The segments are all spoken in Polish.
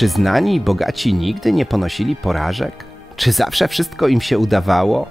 Czy znani i bogaci nigdy nie ponosili porażek? Czy zawsze wszystko im się udawało?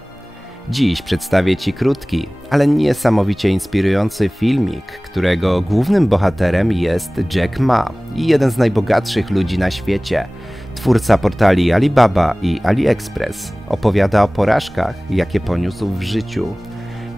Dziś przedstawię Ci krótki, ale niesamowicie inspirujący filmik, którego głównym bohaterem jest Jack Ma, jeden z najbogatszych ludzi na świecie. Twórca portali Alibaba i AliExpress opowiada o porażkach, jakie poniósł w życiu.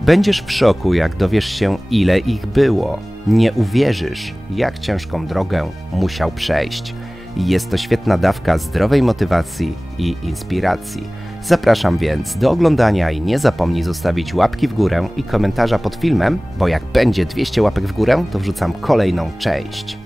Będziesz w szoku, jak dowiesz się, ile ich było. Nie uwierzysz, jak ciężką drogę musiał przejść. Jest to świetna dawka zdrowej motywacji i inspiracji. Zapraszam więc do oglądania i nie zapomnij zostawić łapki w górę i komentarza pod filmem, bo jak będzie 200 łapek w górę, to wrzucam kolejną część.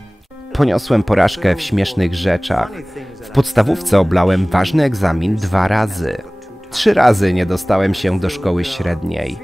Poniosłem porażkę w śmiesznych rzeczach. W podstawówce oblałem ważny egzamin dwa razy. Trzy razy nie dostałem się do szkoły średniej.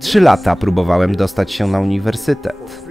Trzy lata próbowałem dostać się na uniwersytet.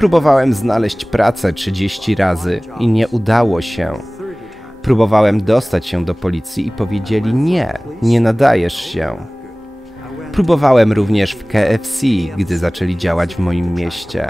Próbowałem znaleźć pracę 30 razy i nie udało się. Próbowałem dostać się do policji i powiedzieli nie, nie nadajesz się. Próbowałem również w KFC, gdy zaczęli działać w moim mieście.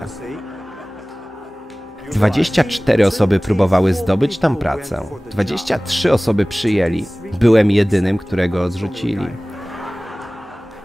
24 osoby próbowały zdobyć tam pracę. 23 osoby przyjęli. Byłem jedynym, którego odrzucili.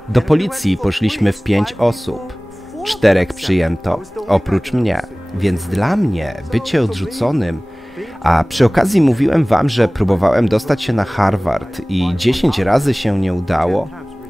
Do policji poszliśmy w 5 osób. Czterech przyjęto, oprócz mnie. Więc dla mnie bycie odrzuconym a przy okazji mówiłem wam, że próbowałem dostać się na Harvard i 10 razy się nie udało.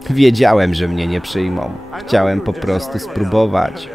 Wiedziałem, że mnie nie przyjmą. Chciałem po prostu spróbować.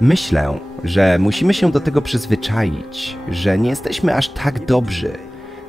Myślę, że musimy się do tego przyzwyczaić, że nie jesteśmy aż tak dobrzy.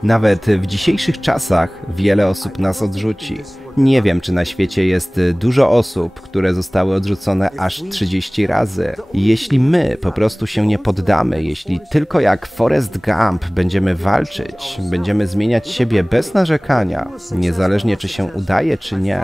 Nawet w dzisiejszych czasach wiele osób nas odrzuci. Nie wiem, czy na świecie jest dużo osób, które zostały odrzucone aż 30 razy. Jeśli my po prostu się nie poddamy, jeśli tylko jak Forrest Gump będziemy walczyć, będziemy zmieniać siebie bez narzekania, niezależnie czy się udaje, czy nie,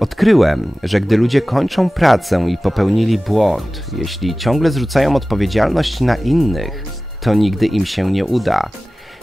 Odkryłem, że gdy ludzie kończą pracę i popełnili błąd, jeśli ciągle zrzucają odpowiedzialność na innych, to nigdy im się nie uda.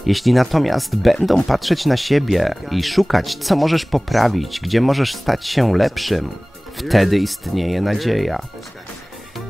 Jeśli natomiast będą patrzeć na siebie i szukać, co możesz poprawić, gdzie możesz stać się lepszym, wtedy istnieje nadzieja.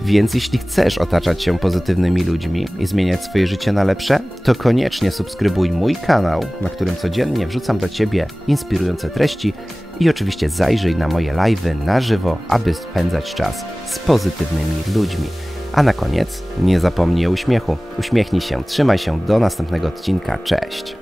Więc jeśli chcesz otaczać się pozytywnymi ludźmi i zmieniać swoje życie na lepsze, to koniecznie subskrybuj mój kanał, na którym codziennie wrzucam do Ciebie inspirujące treści i oczywiście zajrzyj na moje live'y na żywo, aby spędzać czas z pozytywnymi ludźmi. A na koniec nie zapomnij o uśmiechu. Uśmiechnij się, trzymaj się do następnego odcinka. Cześć!